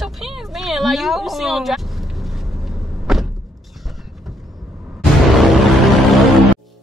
not your pants then. Like you, you see on No. drive.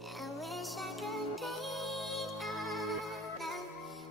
I wish I could paint all of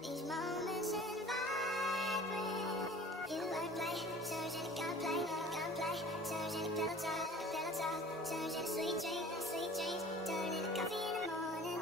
these moments in vibrant. You wordplay, surgeon gunplay, gunplay, surgeon pillow talk, pillow talk, surgeon sweet dreams, sweet dreams, turn into coffee in the morning.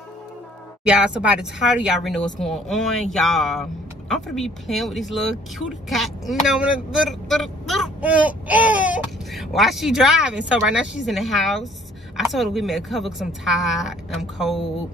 Y'all, so by the title, y'all already know what's going on, y'all. I'm gonna be playing with this little cute cat, you know, uh, uh, while she driving. So right now she's in the house. I told her we me a cover because I'm tired, I'm cold.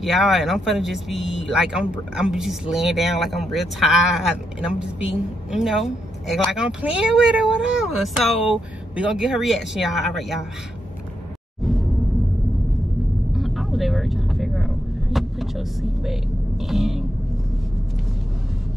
Y'all, and I'm gonna just be like, I'm I'm just laying down like I'm real tired. And I'm just be, you know, like I'm playing with her, whatever. So we gonna get her reaction, y'all. All right, y'all. I was at trying to figure out how you put your seat back.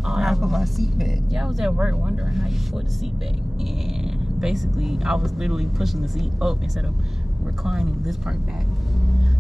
All I put my seat back. yeah, I was at work wondering how you put the seat back. And basically, I was literally pushing the seat up instead of reclining this part back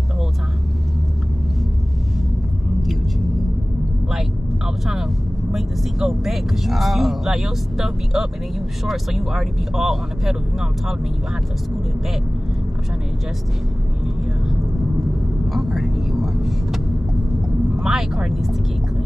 the whole time. Get what you mean. Like, I was trying to make the seat go back because you, Oh. you, like, your stuff be up and then you short, so you already be all on the pedal. You know, I'm taller than you. I had to scoot it back. I'm trying to adjust it. And yeah. My car didn't get washed. My car needs to get clean.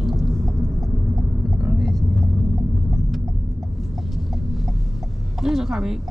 Where's your car, babe?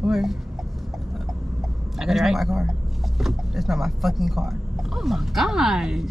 Where? I got That's it right. not my car. That's not my fucking car. Oh my gosh.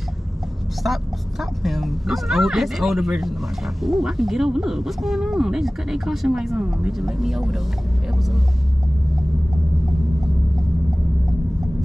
Stop, stop him. This I'm old, not, this baby. older version of my car. Ooh, I can get over. Look, what's going on? They just cut their caution lights on. They just let me over though. That was up.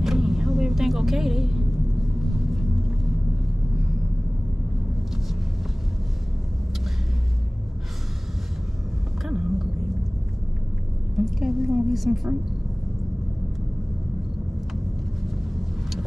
Dang, I hope everything okay there. I'm kind of hungry. Okay, we're gonna get some fruit.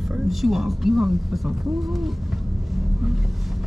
First. You want, you hungry for some food?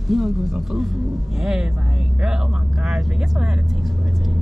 You hungry for some food? food? Yeah, it's like, girl, oh my gosh. But guess what I had a taste for today?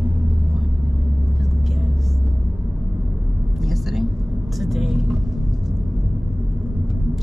What? Just guess. Yesterday, Today.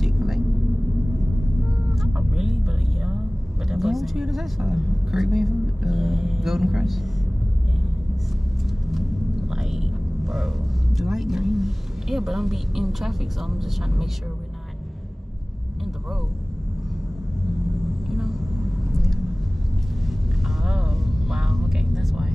Chick Fil A. Mm, Not really, but yeah. But that What wasn't. you get this for? Caribbean food, uh, Golden Krust, Yes. Like, bro. light green. Yeah, but I'm be in traffic, so I'm just trying to make sure we're not in the road. You know? Oh, wow. Okay, that's why.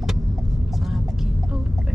So I have to get over.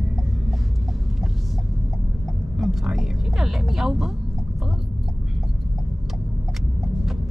I'm tired. You gotta let me over. Fuck.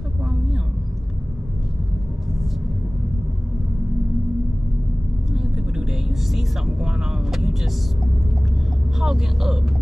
Fuck wrong with him? People do that? You see something going on, you just hogging up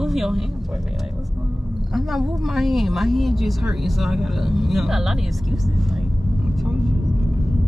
Move your hand for me. Like, what's going on? I'm not moving my hand. My hand just hurt you, so I gotta, you know. You got a lot of excuses. Like, I told you.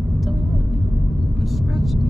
I told you what? I'm scratching.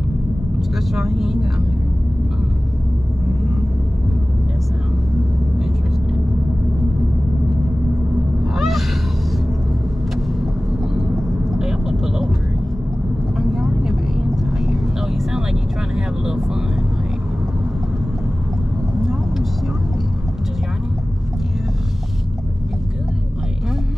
I'm scratching my hand down here. Mm. That sounds interesting. Ah.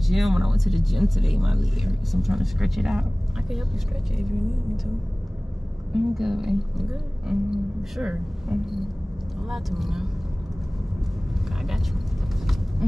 Gym, when I went to the gym today, my leg hurts. I'm trying to stretch it out. I can help you stretch it if you need me to. I'm good. I'm good. Mm-hmm. Sure? Mm-hmm. Don't lie to me now. I got you.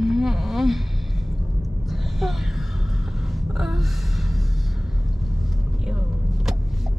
Yo,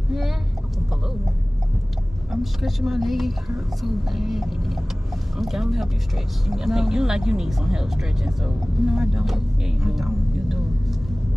Hmm? I'm gonna pull over. I'm stretching my leg. It hurts so bad. Okay, I'm gonna help you stretch. I No. think you like you need some help stretching, so No, I don't. yeah, you I do. don't. You do.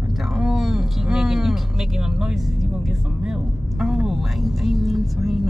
I don't. Keep making you Mm. keep making them noises. You gonna get some help. Oh, I ain't, I ain't mean to. I ain't.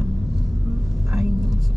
I ain't mean to.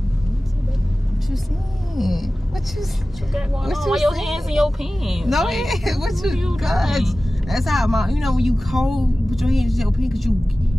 What you saying? What you? What you got going What on? you Why your saying? hands in your pants? No, Like, what what you, you cause doing? that's how my, you know, when you cold, you put your hands in your pants because you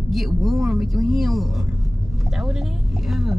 get warm, make your hand warm. That what it is? Yeah.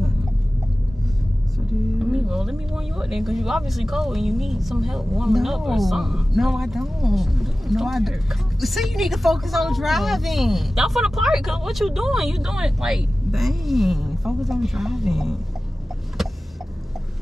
So Let me well, let me warm you up then, cause you obviously cold and you need some help warming up or No, something. no, I don't. No, I don't. See, you need to focus on driving. Y'all for the park, cause what you doing? You doing like Dang, focus on driving.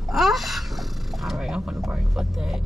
Ah, all right. I'm for the park. Fuck that.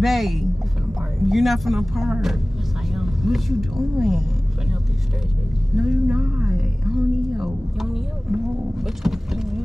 babe, I'm for the park. you're not for the park. Yes, I am. What you doing? I'm finna help you stretch, baby. No, you're not. I don't need help. You don't need help. No. But you, you, you,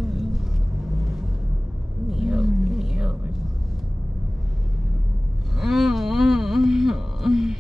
you need help. You need help. baby. Mm-mm.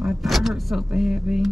My thigh hurts so bad, babe.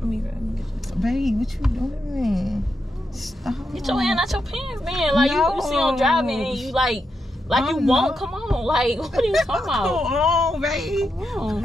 Let me grab. Get you. Babe, what you doing? Stop. Get your hand out your pants, man. Like you, you see on driving and you like, like you I'm won't. not. Come on. Like what are you talking about? Come on, babe. Come on.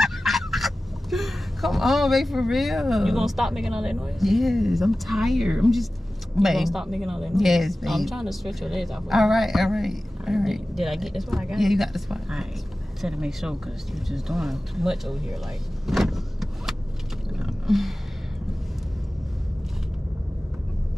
Come on, babe, for real. You gonna stop making all that noise? Yes, I'm tired. I'm just, You gonna babe. stop making all that noise? Yes, babe. I'm trying to stretch your legs out. for All you. right, all right, all right. Did, did I get this one? I got Yeah, it. you got the spot. All right. Try to make sure because you're just doing too much over here. Like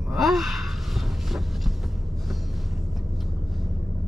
Ah.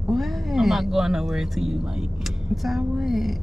What? I'm not going nowhere until you like. Tell what?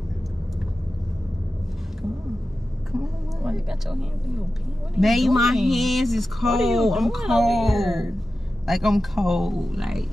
Come on. Come on. Why you got your hands in your pants? You Babe, my hands is What are you cold. I'm doing cold. Like I'm cold. Like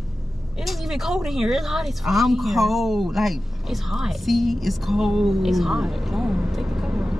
It isn't even cold in here. It's hot as fuck I'm here. cold. Like It's hot. see, it's cold. It's hot. No, take the cover off.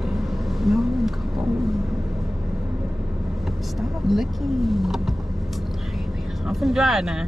No, I'm cold. Stop licking. I'm finna dry now.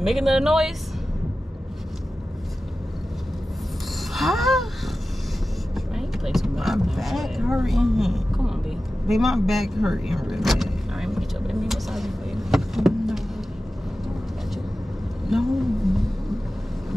Making another noise. Huh? I ain't play too much. My back hurting. Come on, babe. Babe, my back hurting really bad. Alright, let me get you. Let me massage you for you. No, Got you. no.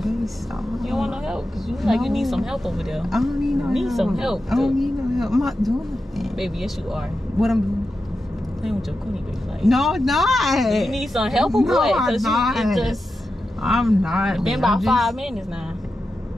Babe, stop. You don't want no help because you look like you need some help over there. I don't need no need help. some help, I don't need no help. I'm not doing nothing. Baby, yes you are. What I'm doing? Playing with your cootie, baby. Like, No, not. you need some help or No, what? I'm not. you it just I'm not. been about five minutes now.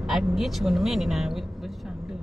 I can get you in a minute now. What, what you trying to do?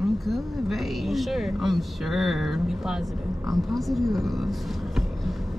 I'm good, babe. You sure? I'm sure. Be positive. I'm positive.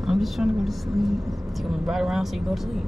I'm just trying to go to sleep. You want me to ride around so you go to sleep?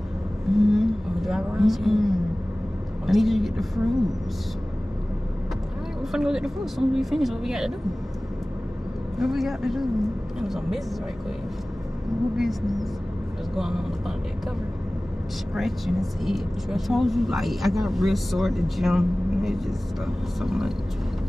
Mm-hmm. I'm gonna drive around so you. Mm-mm. I need you to get the fruits. Alright, we're finna go get the food as soon as we finish what we got to do. What we got to do? Handle some business right quick. What business? What's going on up under that cover? Stretching is it. I told you, like, I got real sore at the gym. It just uh, so much.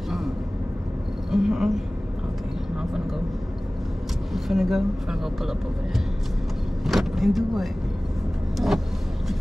Mm. Mm-hmm. Okay, I'm finna go. You finna go I'm finna go pull up over there. and do what?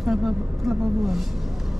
Pull up, pull up over what?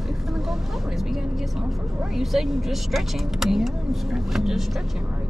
We finna go places. We gotta get something first, right? You said you just stretching. Yeah, I'm stretching. Just stretching, right?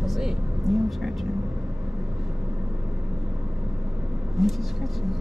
That's it. Yeah, I'm stretching. I'm just scratching.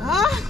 Ah!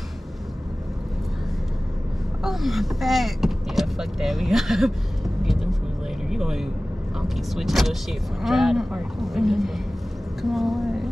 Oh my back. Yeah, fuck that. We gotta get them food later. You gonna I'll keep switching your shit from dry to mm-hmm. park. Mm-hmm. Come on.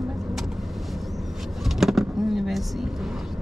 I'm in the best seat.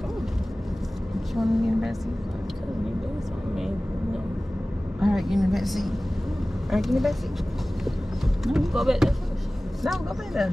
Come on. You want to be in the best seat? Cause you doing something, man. All right, get in the back seat. All right, get in the back seat. No, no, you go back there first. No, go back there.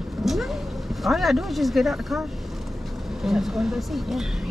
All you gotta do is just get out the car. And just go in the back seat. Yeah.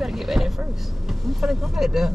Gotta get back there first. I'm finna go back there.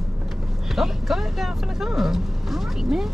Go, go back there. I'm finna come. All right, man.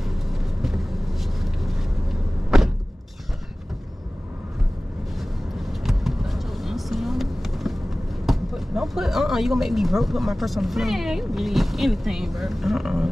Don't put. Uh uh You gonna make me broke? Put my purse on the floor. Man, you believe anything, bro. Uh uh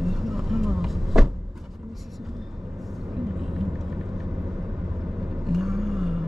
Nah.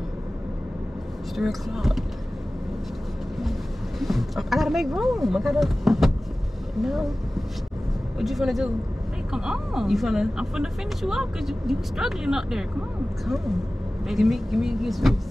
It's three o'clock. I, gotta make room. I gotta. No. What you finna do? Hey, come on. You finna I'm finna finish you off because you, you struggling up there. Come on. come? On. Baby. Give me, give me a kiss first.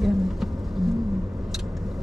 Give me.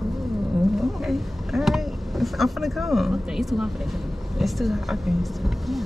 Ooh, okay. All right. I'm finna come. That? It's too hot for that. It's too hot. Okay, it's too Yeah.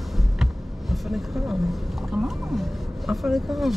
I'm finna come. Come on. I'm finna come.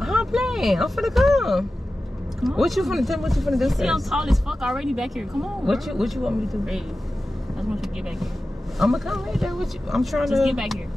I'm playing. I'm finna come. Come on. What you finna tell me what you finna do See, I'm tall as fuck already back here. Come on. What bro. you what you want me to do? Hey, I just want you to get back here. I'ma come right there with you. I'm trying Just to get back here.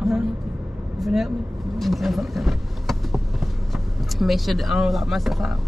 I'm Huh? gonna help you. You finna help me? Mm-hmm. Okay, I'm finna. Make sure that I don't lock myself out.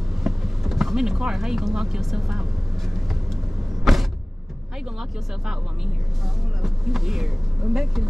I'm in the car. How you gonna lock yourself out? How you gonna lock yourself out while I'm in here? I don't know. You weird. I'm back here.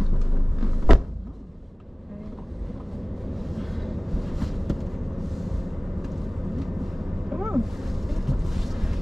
Come on.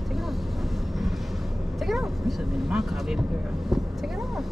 Take it off. Take it off. You should have been in my car, baby girl. Take it off.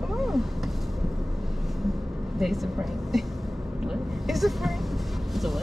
Come on. It's a prank. What? It's a prank. So what?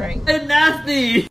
It's a prank. nasty.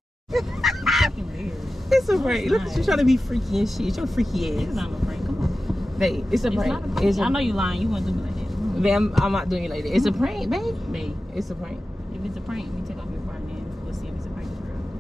It's a prank. Look at you trying to be freaky and shit. You're freaky It's not no prank. Come on. Babe, it's a It's prank. not a prank. It's a I know you lying. You wouldn't do me like that. Babe, I'm, I'm not doing it like that. It's a mm-hmm. prank, babe. Babe, It's a prank. if it's a prank, we take off your car and then we'll see if it's a prank.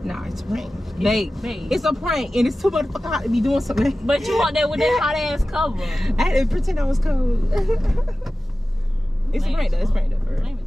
Nah, it's a prank. Babe, Babe. it's a prank and it's too motherfucking hot to be doing something. But you out there with that hot ass cover. I had to pretend I was cold. it's a prank though. It's a prank though. Lame.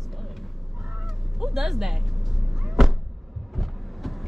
Who does that?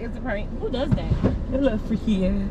It's a prank. Who does that? You little freaky ass. Who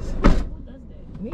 does that? Me.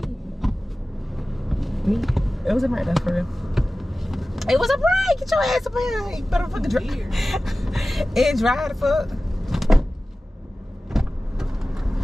Me. It was a prank though, for real. It was a prank. Get your ass up here. You better fucking. Weird. it dry the fuck.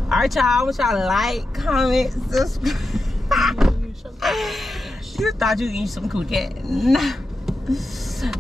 All right, y'all. I want y'all to like, comment, subscribe. you thought you eat some cool cat? Nah.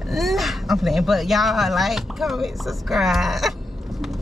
Nah. I'm playing, but y'all like, comment, subscribe.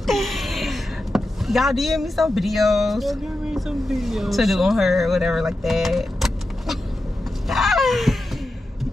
y'all DM me some videos give me some videos. to do on her or whatever like that.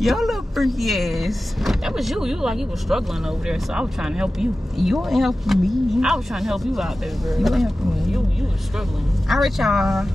Y'all look freaky ass. That was you. You like you was struggling over there, so I was trying to help you. You ain't helping me. I was trying to help you out there, girl. You ain't helping me. You you was struggling. All right, y'all.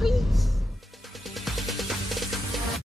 Peace.